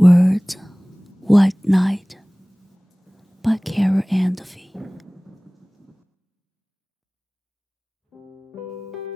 Word Wide Night by Carol Ann Duffy.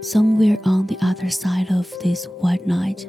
Somewhere on the other side of this white night,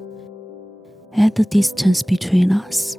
at the distance between us,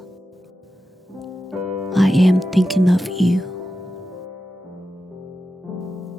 I am thinking of you.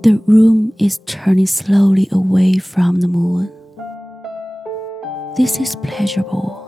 The room is turning slowly away from the moon. This is pleasurable.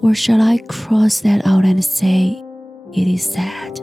Or shall I cross that out and say it is sad?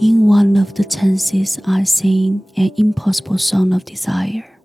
In one of the tenses, I sing an impossible song of desire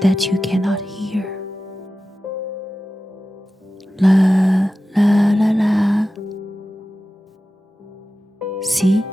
that you cannot hear. La la la la. See?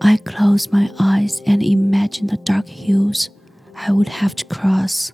I close my eyes and imagine the dark hills I would have to cross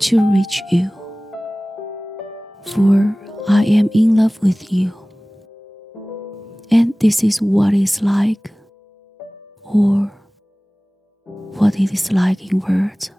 to reach you. For I am in love with you. And this is what it's like, or what it is like in words.